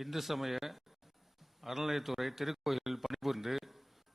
இந்து சமய அறநிலையத்துறை திருக்கோயிலில் பணிபுரிந்து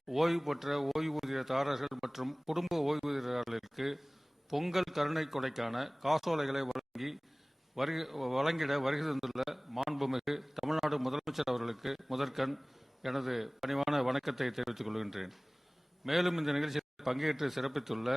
ஓய்வு பெற்ற ஓய்வூதியதாரர்கள் மற்றும் குடும்ப ஓய்வூதியதாரர்களுக்கு பொங்கல் கருணை கொடைக்கான காசோலைகளை வழங்கி வழங்கிட வருகை தந்துள்ள மாண்புமிகு தமிழ்நாடு முதலமைச்சர் அவர்களுக்கு முதற்கண் எனது பணிவான வணக்கத்தை தெரிவித்துக் கொள்கின்றேன். மேலும் இந்த நிகழ்ச்சியில் பங்கேற்று சிறப்பித்துள்ள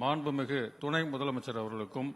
மாண்புமிகு துணை முதலமைச்சர் அவர்களுக்கும்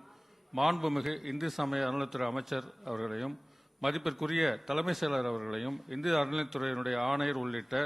மாண்புமிகு இந்து சமய அறநிலைத்துறை அமைச்சர் அவர்களையும் மதிப்பிற்குரிய தலைமை செயலர் அவர்களையும் இந்து அறநிலைத்துறையினுடைய ஆணையர் உள்ளிட்ட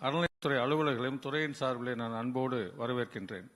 அறநிலைத்துறை அலுவலர்களையும் துறையின் சார்பிலே நான் அன்போடு வரவேற்கின்றேன்.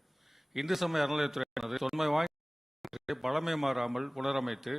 இந்து சமய அறநிலையத்துறையானது தொன்மை வாய்ந்த பழமை மாறாமல் புனரமைத்து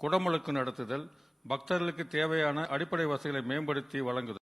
குடமுழுக்கு நடத்துதல் பக்தர்களுக்கு தேவையான அடிப்படை வசதிகளை மேம்படுத்தி வழங்குதல்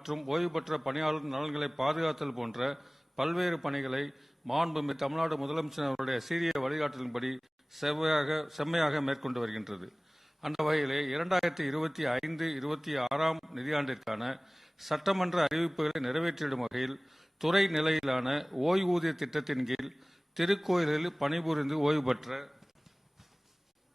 மற்றும் ஓய்வு பெற்ற பணியாளர் நலன்களை பாதுகாத்தல் போன்ற பல்வேறு பணிகளை மாண்புமிகு தமிழ்நாடு முதலமைச்சர் அவருடைய சீரிய வழிகாட்டலின்படி செவ்வையாக செம்மையாக மேற்கொண்டு வருகின்றது. அந்த வகையிலே இரண்டாயிரத்தி இருபத்தி ஐந்து இருபத்தி ஆறாம் நிதியாண்டிற்கான சட்டமன்ற அறிவிப்புகளை நிறைவேற்றிடும் வகையில் துறை நிலையிலான ஓய்வூதிய திட்டத்தின் கீழ் திருக்கோயிலில் பணிபுரிந்து ஓய்வு பெற்ற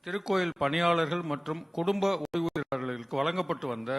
திருக்கோயில் பணியாளர்கள் மற்றும் குடும்ப ஓய்வூதியர்களுக்கு வழங்கப்பட்டு வந்த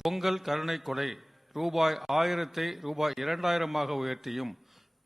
பொங்கல் கருணை கொடை ரூபாய் ஆயிரத்தை ரூபாய் இரண்டாயிரமாக உயர்த்தியும்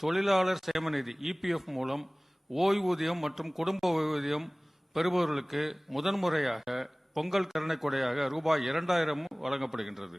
தொழிலாளர் சேமநிதி இபிஎஃப் மூலம் ஓய்வூதியம் மற்றும் குடும்ப ஓய்வூதியம் பெறுபவர்களுக்கு முதன்முறையாக பொங்கல் கருணை கொடையாக ரூபாய் இரண்டாயிரமும் வழங்கப்படுகின்றது.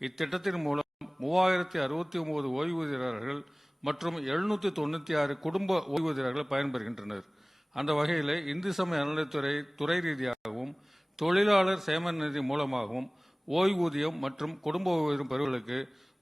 இத்திட்டத்தின் மூலம் மூவாயிரத்தி அறுபத்தி ஒன்பது ஓய்வூதியர்கள் மற்றும் எழுநூத்தி தொண்ணூத்தி ஆறு குடும்ப ஓய்வூதியர்கள் பயன்பெறுகின்றனர். அந்த வகையில் இந்து சமய அறநிலைத்துறை துறை ரீதியாகவும் தொழிலாளர் சேமநிதி மூலமாகவும் ஓய்வூதியம் மற்றும் குடும்ப ஓய்வூதியம் பெறுவர்களுக்கு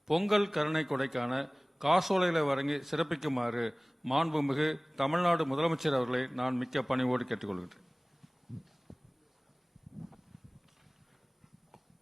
பொங்கல் கருணை கொடைக்கான காசோலைகளை வழங்கி சிறப்பிக்குமாறு மாண்புமிகு தமிழ்நாடு முதலமைச்சர் அவர்களை நான் மிக்க பணிவோடு கேட்டுக்கொள்கிறேன்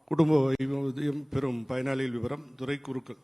குடும்ப ஓய்வூதியம் பெறும் பயனாளிகள் விவரம் துறை குறுக்கள்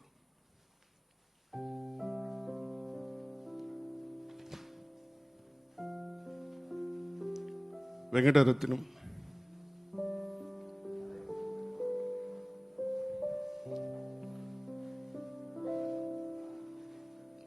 வெங்கடரத்தினம்.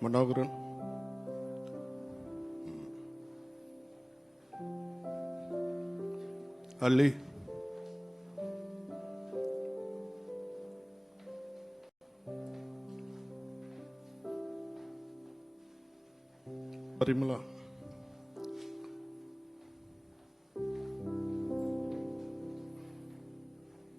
மனோகரன். அல்லி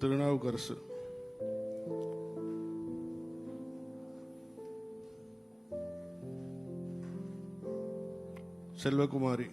திருநாவுக்கரசு செல்வகுமாரி.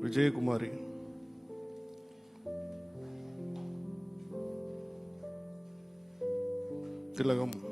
விஜயகுமாரி. திலகம்.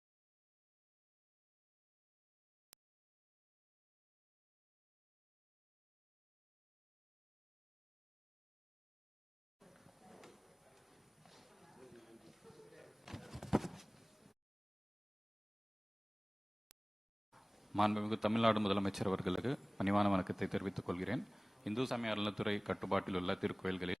மாண்புமிகு தமிழ்நாடு முதலமைச்சர் அவர்களுக்கு பணிவான வணக்கத்தை தெரிவித்துக் கொள்கிறேன். இந்து சமய அறநிலத்துறை கட்டுப்பாட்டில் உள்ள திருக்கோயில்களில்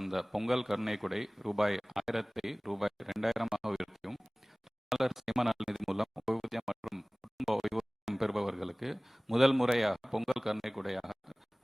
அந்த பொங்கல் கருணை கொடை ரூபாய் ஆயிரத்தை ரூபாய் இரண்டாயிரமாக உயர்த்தியும் தொழிலாளர் நிதி மூலம் ஓய்வூதியம் மற்றும் குடும்ப ஓய்வூதியம் பெறுபவர்களுக்கு முதல் முறையாக பொங்கல் கருணை கொடையாக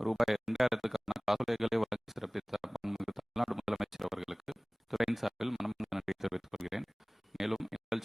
ரூபாய் இரண்டாயிரத்துக்கான காசோலைகளை வழங்கி சிறப்பித்த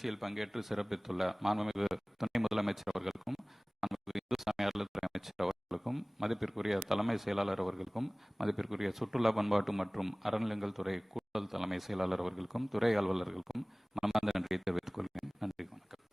நிகழ்ச்சியில் பங்கேற்று சிறப்பித்துள்ள மாண்புமிகு துணை முதலமைச்சர் அவர்களுக்கும் மாண்புமிகு இந்து சமய அறநிலைத்துறை அமைச்சர் அவர்களுக்கும் மதிப்பிற்குரிய தலைமை செயலாளர் அவர்களுக்கும் மதிப்பிற்குரிய சுற்றுலா பண்பாட்டு மற்றும் அறநிலையங்கள் துறை கூடுதல் தலைமை செயலாளர் அவர்களுக்கும் துறை அலுவலர்களுக்கும் மனமார்ந்த நன்றியை தெரிவித்துக் கொள்கிறேன் நன்றி வணக்கம்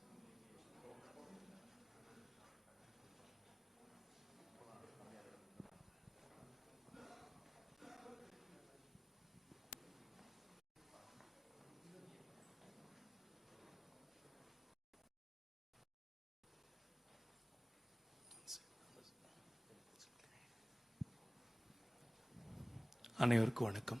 அனைவருக்கும் வணக்கம்.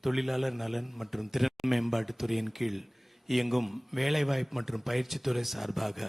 தொழிலாளர் நலன் மற்றும் திறன் மேம்பாட்டு துறையின் கீழ் இயங்கும் வேலைவாய்ப்பு மற்றும் பயிற்சித்துறை சார்பாக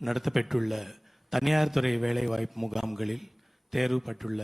நடத்தப்பட்டுள்ள தனியார் துறை வேலைவாய்ப்பு முகாம்களில் தேர்வுபட்டுள்ள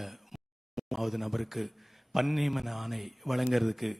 மூணாவது நபருக்கு பன்னியமன ஆணை வழங்குறதுக்கு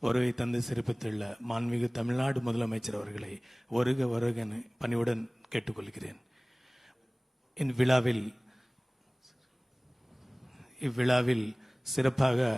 வருகை தந்து சிறப்பித்துள்ள மாண்புமிகு தமிழ்நாடு முதலமைச்சர் அவர்களை வருக வருக பணிவுடன் கேட்டுக்கொள்கிறேன். இவ்விழாவில் இவ்விழாவில் சிறப்பாக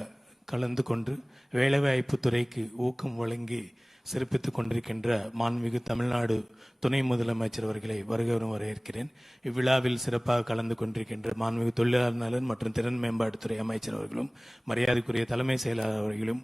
கலந்து கொண்டு வேலைவாய்ப்பு துறைக்கு ஊக்கம் வழங்கி சிறப்பித்துக் கொண்டிருக்கின்ற மாண்புமிகு தமிழ்நாடு துணை முதலமைச்சர் அவர்களை வருகவரும் வரவேற்கிறேன். இவ்விழாவில் சிறப்பாக கலந்து கொண்டிருக்கின்ற மாண்புமிகு தொழிலாளர் நலன் மற்றும் திறன் மேம்பாட்டுத்துறை அமைச்சர் அவர்களும் மரியாதைக்குரிய தலைமை செயலாளர் அவர்களும்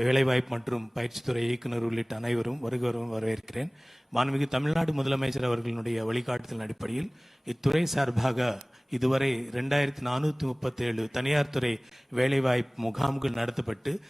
வேலைவாய்ப்பு மற்றும் பயிற்சித்துறை இயக்குனர் உள்ளிட்ட அனைவரும் வருகவரும் வரவேற்கிறேன். மாண்புமிகு தமிழ்நாடு முதலமைச்சர் அவர்களுடைய வழிகாட்டுதல் அடிப்படையில் இத்துறை சார்பாக இதுவரை ரெண்டாயிரத்தி நானூற்றி முப்பத்தேழு தனியார் துறை வேலைவாய்ப்பு முகாம்கள் நடத்தப்பட்டு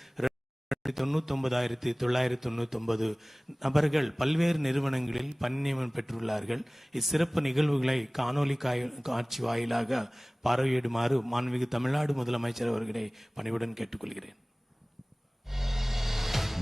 தொண்ணூத்தி ஒன்பதாயிரத்தி தொள்ளாயிரத்தி தொண்ணூத்தி ஒன்பது நபர்கள் பல்வேறு நிறுவனங்களில் பணிநியமனம் பெற்றுள்ளார்கள். இச்சிறப்பு நிகழ்வுகளை காணொலி காய்- காட்சி வாயிலாக பார்வையிடுமாறு மாண்புமிகு தமிழ்நாடு முதலமைச்சர் அவர்களை பணிவுடன் கேட்டுக்கொள்கிறேன்.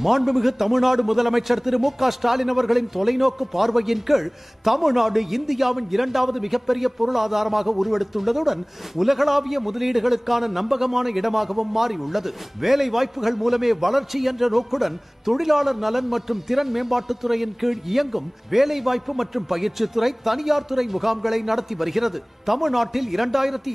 மாண்புமிகு தமிழ்நாடு முதலமைச்சர் திரு மு க ஸ்டாலின் அவர்களின் தொலைநோக்கு பார்வையின் கீழ் தமிழ்நாடு இந்தியாவின் இரண்டாவது மிகப்பெரிய பொருளாதாரமாக உருவெடுத்துள்ளதுடன் உலகளாவிய முதலீடுகளுக்கான நம்பகமான இடமாகவும் மாறியுள்ளது. வேலை வாய்ப்புகள் மூலமே வளர்ச்சி என்ற நோக்குடன் தொழிலாளர் நலன் மற்றும் திறன் மேம்பாட்டுத்துறையின் கீழ் இயங்கும் வேலை வாய்ப்பு மற்றும் பயிற்சித்துறை தனியார் துறை முகாம்களை நடத்தி வருகிறது. தமிழ்நாட்டில் இரண்டாயிரத்தி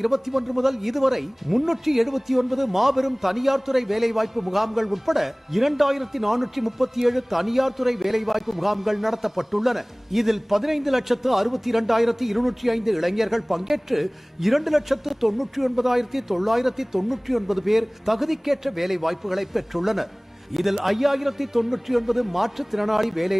இருபத்தி ஒன்று முதல் இதுவரை முன்னூற்றி எழுபத்தி ஒன்பது மாபெரும் தனியார் துறை வேலைவாய்ப்பு முகாம்கள் உட்பட இரண்டாயிரத்தி நானூற்றி முப்பத்தி ஏழு தனியார் துறை வேலைவாய்ப்பு முகாம்கள் நடத்தப்பட்டுள்ளன. இதில் பதினைந்து லட்சத்து அறுபத்தி இரண்டாயிரத்தி இருநூற்றி ஐந்து இளைஞர்கள் பங்கேற்று இரண்டு லட்சத்து தொன்னூற்றி ஒன்பதாயிரத்தி தொள்ளாயிரத்தி தொன்னூற்றி ஒன்பது பேர் தகுதிக்கேற்ற வேலைவாய்ப்புகளை பெற்றுள்ளனர். இதில் ஐயாயிரத்தி தொன்னூற்றி ஒன்பது மாற்றுத்திறனாளி வேலை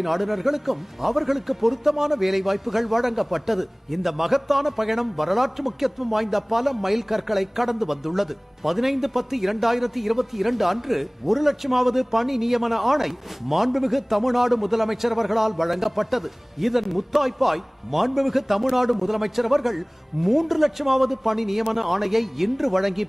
நாடுனர்களுக்கும் அவர்களுக்கு பொருத்தமான வேலை வாய்ப்புகள் வழங்கப்பட்டது. இந்த மகத்தான பயணம் வரலாற்று முக்கியத்துவம் வாய்ந்த பல மைல் கற்களை கடந்து வந்துள்ளது. பதினைந்து பத்து இரண்டாயிரத்தி இருபத்தி இரண்டு அன்று ஒரு லட்சமாவது பணி நியமன ஆணை மாண்புமிகு தமிழ்நாடு முதலமைச்சர் அவர்களால் வழங்கப்பட்டது. இதன் முத்தாய்ப்பாய் மாண்புமிகு தமிழ்நாடு முதலமைச்சர் அவர்கள் மூன்று லட்சமாவது பணி நியமன ஆணையை இன்று வழங்கி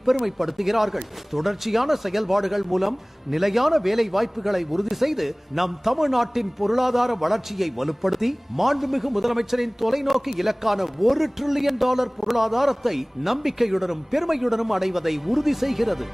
பெருமைப்படுத்துகிறார்கள். தொடர்ச்சியான செயல்பாடுகள் மூலம் நிலையான வேலை வாய்ப்புகளை உறுதி செய்து நம் தமிழ்நாட்டின் பொருளாதார வளர்ச்சியை வலுப்படுத்தி மாண்புமிகு முதலமைச்சரின் தொலைநோக்கு இலக்கான ஒரு டிரில்லியன் டாலர் பொருளாதாரத்தை நம்பிக்கையுடனும் பெருமையுடனும் அடைவதை உறுதி செய்கிறது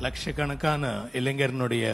லட்சக்கணக்கான இளைஞரனுடைய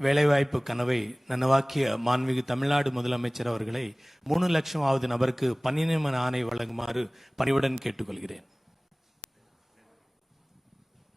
வேலைவாய்ப்பு கனவை நனவாக்கிய மாண்புமிகு தமிழ்நாடு முதலமைச்சர் அவர்களை மூணு லட்சமாவது நபருக்கு பணி நியமன ஆணை வழங்குமாறு பணிவுடன் கேட்டுக்கொள்கிறேன்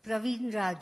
Praveen Raj.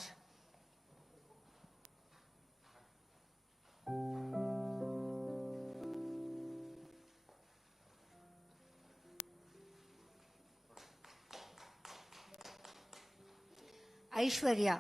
ऐश्वर्या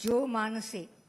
जो मानसे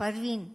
பர்வீன்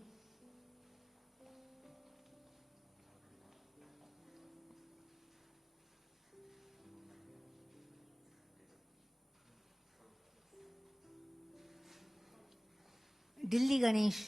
டில்லி கணேஷ்.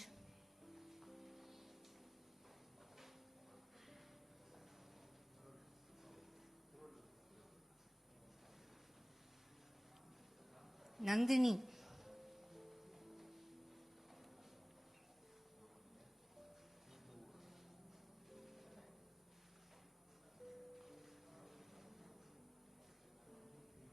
நந்தினி.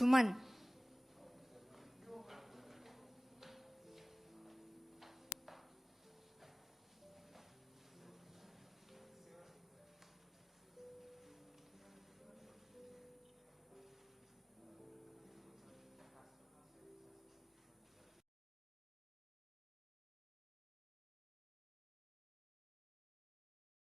Suman.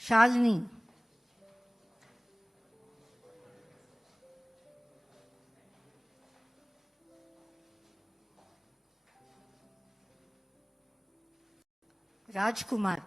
शालिनी। राजकुमार।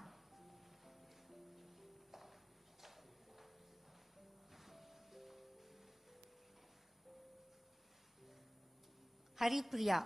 हरिप्रिया।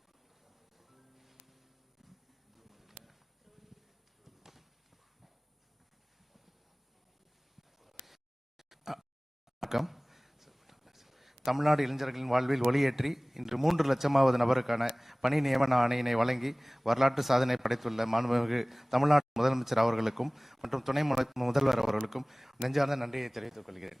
தமிழ்நாடு இளைஞர்களின் வாழ்வில் ஒளியேற்றி இன்று மூன்று லட்சமாவது நபருக்கான பணி நியமன ஆணையினை வழங்கி வரலாற்று சாதனை படைத்துள்ள மாண்புமிகு தமிழ்நாடு முதலமைச்சர் அவர்களுக்கும் மற்றும் துணை முதல்வர் அவர்களுக்கும் நெஞ்சார்ந்த நன்றியை தெரிவித்துக் கொள்கிறேன்.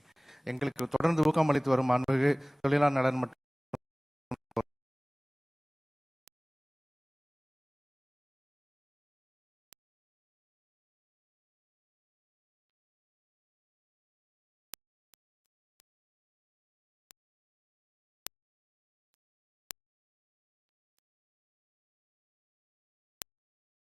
எங்களுக்கு தொடர்ந்து ஊக்கம் அளித்து வரும் மாண்புமிகு தொழிலாளர் நலன் மற்றும்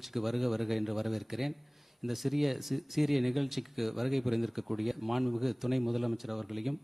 நிகழ்ச்சிக்கு வருக வருக என்று வரவேற்கிறேன். இந்த சிறிய சீரிய நிகழ்ச்சிக்கு வருகை புரிந்திருக்கக்கூடிய மாண்புமிகு துணை முதலமைச்சர் அவர்களையும்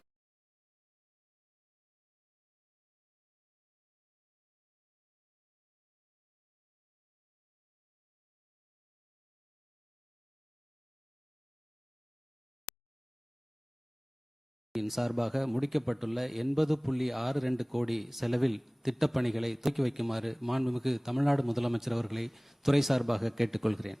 சார்பாக முடிக்கப்பட்டுள்ள எண்பது புள்ளி ஆறு ரெண்டு கோடி செலவில் திட்டப்பணிகளை தூக்கி வைக்குமாறு மாண்புமிகு தமிழ்நாடு முதலமைச்சர் அவர்களை துறை சார்பாக கேட்டுக்கொள்கிறேன்.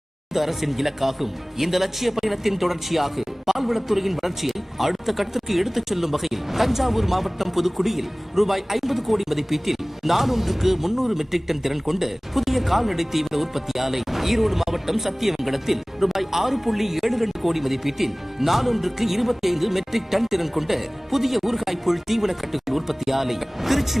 அரசின் இலக்காகும். இந்த லட்சிய பயணத்தின் தொடர்ச்சியாக பால்வளத்துறையின் வளர்ச்சியை அடுத்த கட்டத்திற்கு எடுத்துச் செல்லும் வகையில் தஞ்சாவூர் மாவட்டம் புதுக்குடியில் ரூபாய் ஐம்பது கோடி மதிப்பீட்டில் நாளொன்றுக்கு முன்னூறு மெட்ரிக் டன் திறன் கொண்டு புதிய கால்நடை தீவிர உற்பத்தி ஆலை ஈரோடு மாவட்டம் சத்தியமங்கலத்தில் ரூபாய் ஆறு புள்ளி ஏழு ரெண்டு கோடி மதிப்பீட்டில் நாளொன்றுக்கு இருபத்தி ஐந்து மெட்ரிக் டன் திறன் கொண்ட புதிய ஊறுகாய் புல் தீவன கட்டுகள் உற்பத்தி ஆலை திருச்சி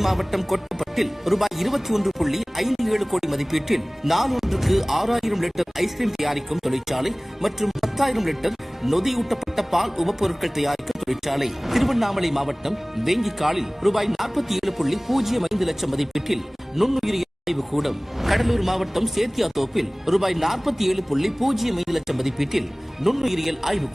மாவட்டம் கொட்டப்பட்டில் ரூபாய் இருபத்தி ஒன்று புள்ளி ஐந்து ஏழு கோடி மதிப்பீட்டில் நாளொன்றுக்கு ஆறாயிரம் லிட்டர் ஐஸ்கிரீம் தயாரிக்கும் தொழிற்சாலை மற்றும் பத்தாயிரம் லிட்டர் நொதியூட்டப்பட்ட பால் உபப்பொருட்கள் தயாரிக்கும் தொழிற்சாலை. திருவண்ணாமலை மாவட்டம் வேங்கிக்காலில் ரூபாய் நாற்பத்தி ஏழு புள்ளி பூஜ்ஜியம் ஐந்து லட்சம் மதிப்பீட்டில் நுண்ணுயிரி ஆய்வு கூடம். கடலூர் மாவட்டம் சேத்தியா தோப்பில் ரூபாய் நாற்பத்தி ஏழு புள்ளி பூஜ்ஜியம் ஐந்து லட்சம் மதிப்பீட்டில் நுண்ணுயிரியல் ஆய்வு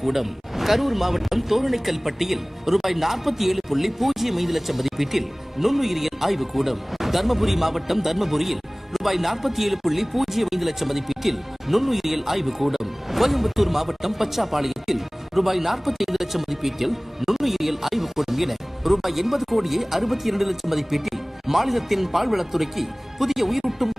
கூடம். கரூர் மாவட்டம் தோரணைக்கல் பட்டியில் ரூபாய் நாற்பத்தி ஏழு புள்ளி பூஜ்ஜியம் ஐந்து லட்சம் மதிப்பீட்டில் நுண்ணுயிரியல் ஆய்வு கூடம். தர்மபுரி மாவட்டம் தர்மபுரியில் ரூபாய் நாற்பத்தி ஏழு புள்ளி பூஜ்ஜியம் ஐந்து லட்சம் மதிப்பீட்டில் நுண்ணுயிரியல் ஆய்வு கூடம். கோயம்புத்தூர் மாவட்டம் பச்சாபாளையத்தில் ரூபாய் நாற்பத்தி ஐந்து லட்சம் மதிப்பீட்டில் நுண்ணுயிரியல் ஆய்வு என ரூபாய் எண்பது கோடியே அறுபத்தி இரண்டு லட்சம் மதிப்பீட்டில் மாநிலத்தின் பால்வளத்துறைக்கு புதிய உயிரூட்டும்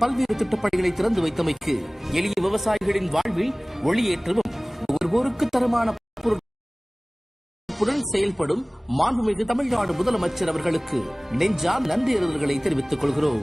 பல்வேறு திட்டப்பணிகளை திறந்து வைத்தமைக்கு எளிய விவசாயிகளின் வாழ்வில் ஒளியேற்றவும் ஒருவோருக்கு தரமான பொருட்களுடன் செயல்படும் மாண்புமிகு தமிழ்நாடு முதலமைச்சர் அவர்களுக்கு நெஞ்சால் நன்றி அறிதல்களை தெரிவித்துக் கொள்கிறோம்.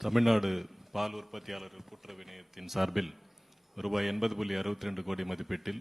தமிழ்நாடு பால் உற்பத்தியாளர்கள் கூட்டுறவு இணையத்தின் சார்பில் ரூபாய் எண்பது புள்ளி அறுபத்தி ரெண்டு கோடி மதிப்பீட்டில்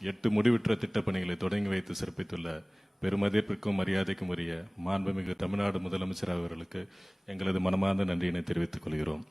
எட்டு முடிவுற்ற திட்டப்பணிகளை தொடங்கி வைத்து சிறப்பித்துள்ள பெருமதிப்பிற்கும் மரியாதைக்கும் உரிய மாண்புமிகு தமிழ்நாடு முதலமைச்சர் அவர்களுக்கு எங்களது மனமார்ந்த நன்றியினை தெரிவித்துக் கொள்கிறோம்.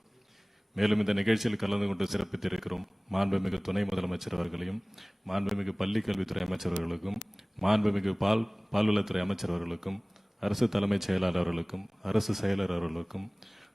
மேலும் இந்த நிகழ்ச்சியில் கலந்து கொண்டு சிறப்பித்திருக்கிறோம் மாண்புமிகு துணை முதலமைச்சர் அவர்களையும் மாண்புமிகு பள்ளி கல்வித்துறை அமைச்சர் அவர்களுக்கும் மாண்புமிகு பால் பால்வளத்துறை அமைச்சர் அவர்களுக்கும் அரசு தலைமைச் செயலாளர் அவர்களுக்கும் அரசு செயலர் அவர்களுக்கும்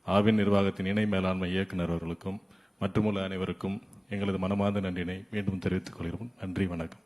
ஆவின் நிர்வாகத்தின் இணை மேலாண்மை இயக்குனர் அவர்களுக்கும் மற்றுமுள்ள அனைவருக்கும் எங்களது மனமார்ந்த நன்றினை மீண்டும் தெரிவித்துக் கொள்கிறோம். நன்றி வணக்கம்.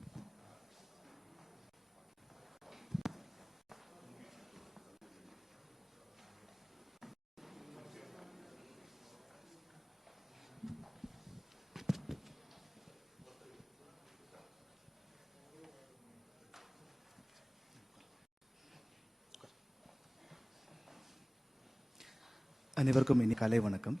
அனைவருக்கும் இனி காலை வணக்கம்.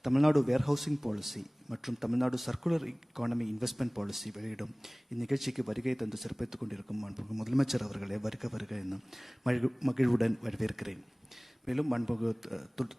தமிழ்நாடு வேர்ஹவுசிங் பாலிசி மற்றும் Tamil Nadu circular economy investment policy வெளியிடும் இந்நிகழ்ச்சிக்கு வருகை தந்து சிறப்பித்துக் கொண்டிருக்கும் மாண்புமிகு முதலமைச்சர் அவர்களை வருக வருக என்னும் மகிழ்வுடன் வரவேற்கிறேன். மேலும் மண்புகு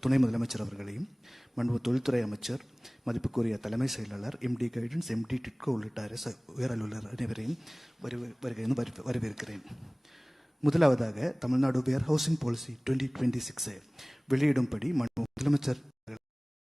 துணை முதலமைச்சர் அவர்களையும் மண்பு தொழில்துறை அமைச்சர் மதிப்புக்குரிய தலைமை செயலாளர் எம்டி கைடன்ஸ் எம்டி டிட்கோ உள்ளிட்ட அரசு உயர் அலுவலர் அனைவரையும் வருகை வரவேற்கிறேன். முதலாவதாக Tamil Nadu warehousing policy twenty twenty சிக்ஸை வெளியிடும்படி மனு முதலமைச்சர்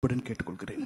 உடன் கேட்டுக்கொள்கிறேன்.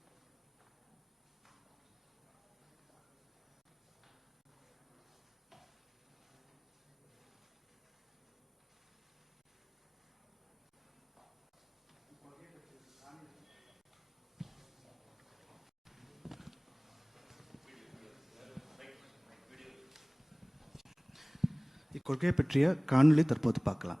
இக்கொள்கையை பற்றிய காணொலி தற்போது பார்க்கலாம்.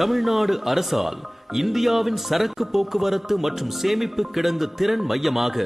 தமிழ்நாடு அரசால் இந்தியாவின் சரக்கு போக்குவரத்து மற்றும் சேமிப்பு கிடங்கு திறன் மையமாக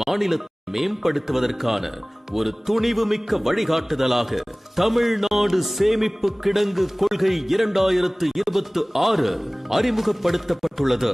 மாநிலத்தை மேம்படுத்துவதற்கான ஒரு துணிவுமிக்க வழிகாட்டுதலாக தமிழ்நாடு சேமிப்பு கிடங்கு கொள்கை இரண்டாயிரத்து இருபத்து ஆறு அறிமுகப்படுத்தப்பட்டுள்ளது.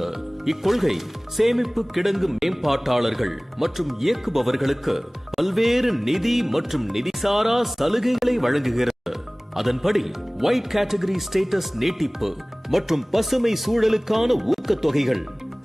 இக்கொள்கை சேமிப்பு கிடங்கு மேம்பாட்டாளர்கள் மற்றும் இயக்குபவர்களுக்கு பல்வேறு நிதி மற்றும் நிதிசாரா சலுகைகளை வழங்குகிறது. அதன்படி ஒயிட் கேட்டகரி ஸ்டேட்டஸ் நீட்டிப்பு மற்றும் பசுமை சூழலுக்கான ஊக்கத்தொகைகள்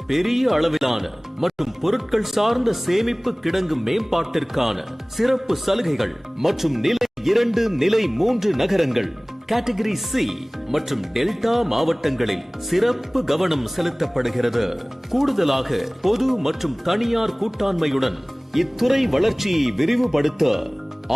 பெரிய அளவிலான மற்றும் பொருட்கள் சார்ந்த சேமிப்பு கிடங்கு மேம்பாட்டிற்கான சிறப்பு சலுகைகள் மற்றும் நிலை இரண்டு நிலை மூன்று நகரங்கள் கேட்டகரி சி மற்றும் டெல்டா மாவட்டங்களில் சிறப்பு கவனம் செலுத்தப்படுகிறது. கூடுதலாக பொது மற்றும் தனியார் கூட்டாண்மையுடன் இத்துறை வளர்ச்சியை விரிவுபடுத்த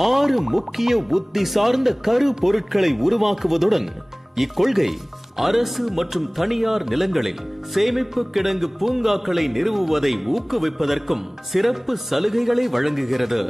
ஆறு முக்கிய உத்தி சார்ந்த கரு பொருட்களை உருவாக்குவதுடன் இக்கொள்கை அரசு மற்றும் தனியார் நிலங்களில் சேமிப்பு கிடங்கு பூங்காக்களை நிறுவுவதை ஊக்குவிப்பதற்கும் சிறப்பு சலுகைகளை வழங்குகிறது.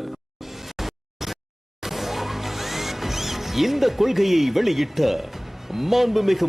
இந்த கொள்கையை வெளியிட்ட மாண்புமிகு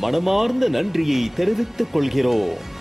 மனமார்ந்த நன்றியை தெரிவித்துக் கொள்கிறோம்.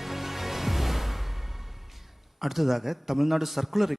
அடுத்ததாக தமிழ்நாடு சர்க்குலர்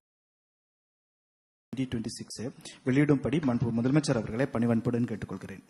டுவெண்ட்டி சிக்ஸ் வெளியிடும்படி முதலமைச்சர் அவர்களை பணிவன்புடன் கேட்டுக்கொள்கிறேன்.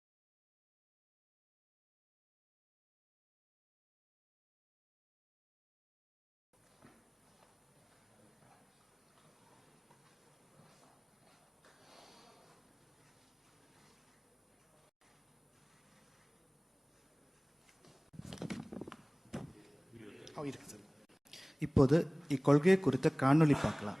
இப்போது இக்கொள்கை குறித்த காணொலி பார்க்கலாம்.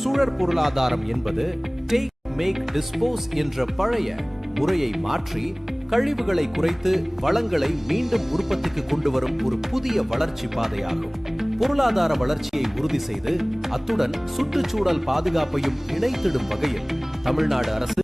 சூழற் பொருளாதாரம் என்பது டேக் மேக் டிஸ்போஸ் என்ற பழைய முறையை மாற்றி கழிவுகளை குறைத்து வளங்களை மீண்டும் உற்பத்திக்கு கொண்டு வரும் ஒரு புதிய வளர்ச்சி பாதையாகும். பொருளாதார வளர்ச்சியை உறுதி செய்து அத்துடன் சுற்றுச்சூழல் பாதுகாப்பையும் இணைத்திடும் வகையில் தமிழ்நாடு அரசு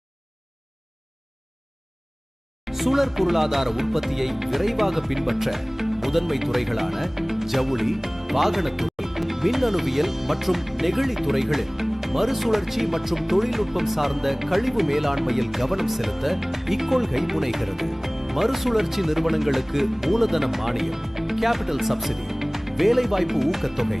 சுழற் பொருளாதார உற்பத்தியை விரைவாக பின்பற்ற முதன்மை துறைகளான ஜவுளி வாகனத்துறை மின்னணுவியல் மற்றும் நெகிழி துறைகளில் மறுசுழற்சி மற்றும் தொழில்நுட்பம் சார்ந்த கழிவு மேலாண்மையில் கவனம் செலுத்த இக்கொள்கை முனைகிறது. மறுசுழற்சி நிறுவனங்களுக்கு மூலதன மானியம் கேபிட்டல் சப்சிடி வேலைவாய்ப்பு ஊக்கத்தொகை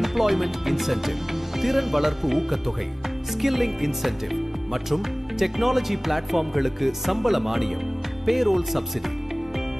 எம்ப்ளாய்மெண்ட் இன்சென்டிவ் திறன் வளர்ப்பு ஊக்கத்தொகை ஸ்கில்லிங் இன்சென்டிவ் மற்றும் டெக்னாலஜி பிளாட்ஃபார்ம்களுக்கு சம்பள மானியம். Payroll subsidy.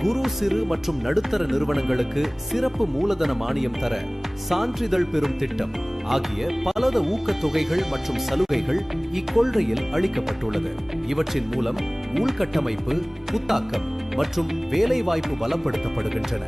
குறு சிறு மற்றும் நடுத்தர நிறுவனங்களுக்கு சிறப்பு மூலதன மானியம் தர சான்றிதழ் பெறும் திட்டம் ஆகிய பலத ஊக்கத்தொகைகள் மற்றும் சலுகைகள் இக்கொள்கையில் அளிக்கப்பட்டுள்ளது. இவற்றின் மூலம் உள்கட்டமைப்பு புத்தாக்கம் மற்றும் வேலைவாய்ப்பு பலப்படுத்தப்படுகின்றன.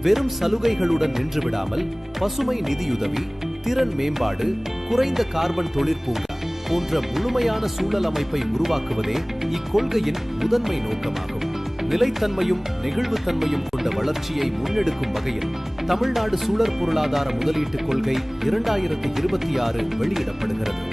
வெறும் சலுகைகளுடன் நின்றுவிடாமல் பசுமை நிதியுதவி திறன் மேம்பாடு குறைந்த கார்பன் தொழிற்பூங்கா போன்ற முழுமையான சூழல் அமைப்பை உருவாக்குவதே இக்கொள்கையின் முதன்மை நோக்கமாகும். நிலைத்தன்மையும் நெகிழ்வுத்தன்மையும் கொண்ட வளர்ச்சியை முன்னெடுக்கும் வகையில் தமிழ்நாடு சூழற் பொருளாதார முதலீட்டுக் கொள்கை இரண்டாயிரத்தி இருபத்தி ஆறு வெளியிடப்படுகிறது.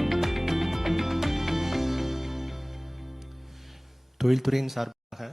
தொழில்துறையின் சார்பாக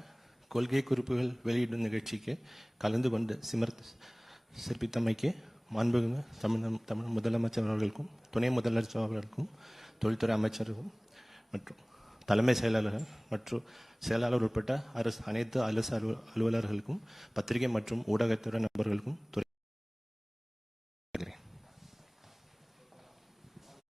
கொள்கை குறிப்புகள் வெளியிடும் நிகழ்ச்சிக்கு கலந்து கொண்டு சிமர் சிற்பித்தமைக்கு மாண்புமிகு தமிழ் தமிழ் முதலமைச்சர் அவர்களுக்கும் துணை முதலமைச்சர் அவர்களுக்கும் தொழில்துறை அமைச்சருக்கும் மற்றும் தலைமை செயலாளர்கள் மற்றும் செயலாளர் உட்பட்ட அரசு அனைத்து அரசு அலுவ அலுவலர்களுக்கும் பத்திரிகை மற்றும் ஊடகத்துறை நண்பர்களுக்கும் துறை